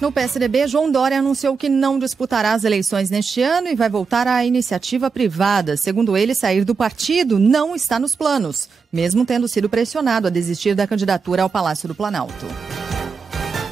No PSDB, João Dória anunciou que não disputará as eleições neste ano e vai voltar à iniciativa privada. Segundo ele, sair do partido não está nos planos, mesmo tendo sido pressionado a desistir da candidatura ao Palácio do Planalto.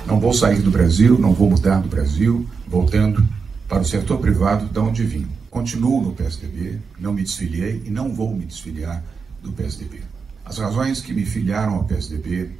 Não vou sair do Brasil, não vou mudar do Brasil, voltando para o setor privado de onde vim. Continuo no PSDB, não me desfiliei e não vou me desfiliar do PSDB. As razões que me filiaram ao PSDB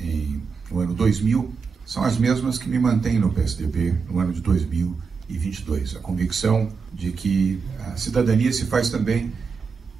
em, no ano 2000 são as mesmas que me mantêm no PSDB no ano de 2022. A convicção de que a cidadania se faz também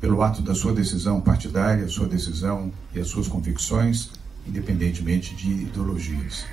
pelo ato da sua decisão partidária, sua decisão e as suas convicções, independentemente de ideologias.